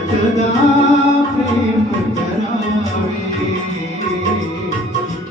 शतदा प्रेम करावे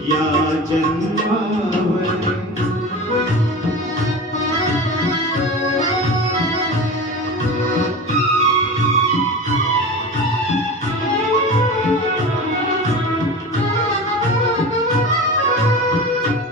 या जन्मावर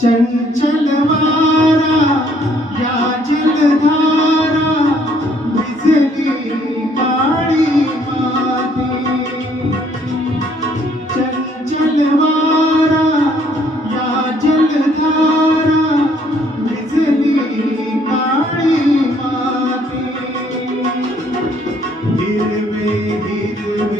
चंचल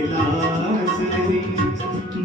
फुलेला जरी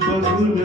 बघून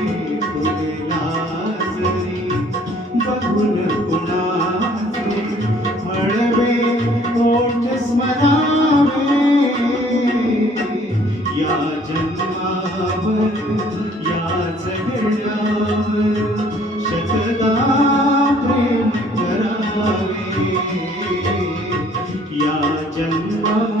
या जन्मावर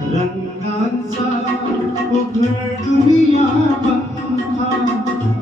रंगांचा उघडून या come.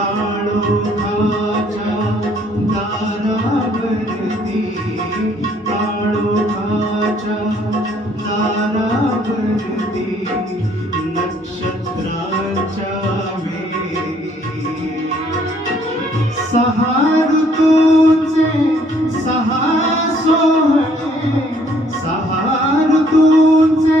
सहार तून से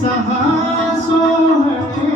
सहासो हटे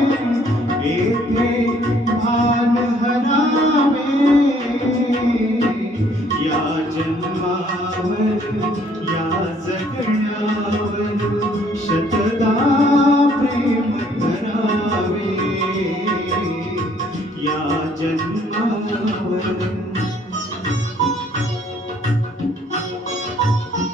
बेटे भान हरावे। या जन्मावर या सकने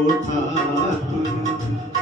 उठा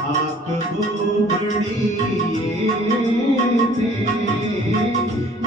आप को बड़ी थे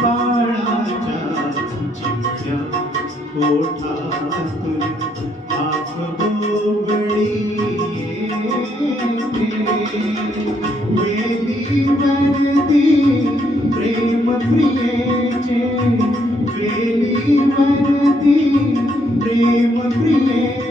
बाड़ा चिमटा आप को बड़ी मेरी वर्दी प्रेम प्रिय थे मेरी वर्दी प्रेम प्रिय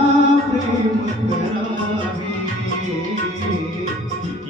मत राही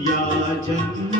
या जन्म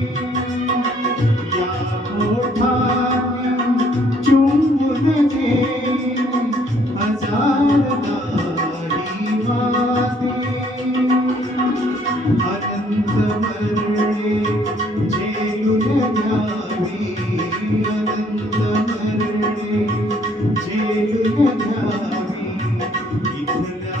इथल्या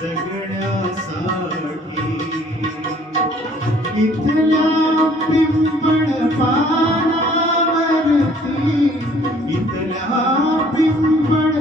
जगण्यासाठी इथल्या पिंपळ पानावरती इथल्या पिंपळ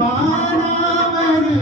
पानावरती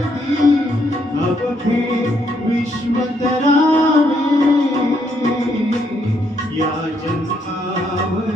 अवघे विश्व तरावे या जन्मावर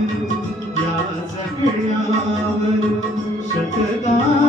या जगण्यावर शतदा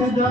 शतदा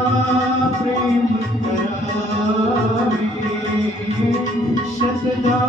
प्रेम करावे शतदा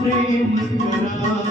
प्रेम करावे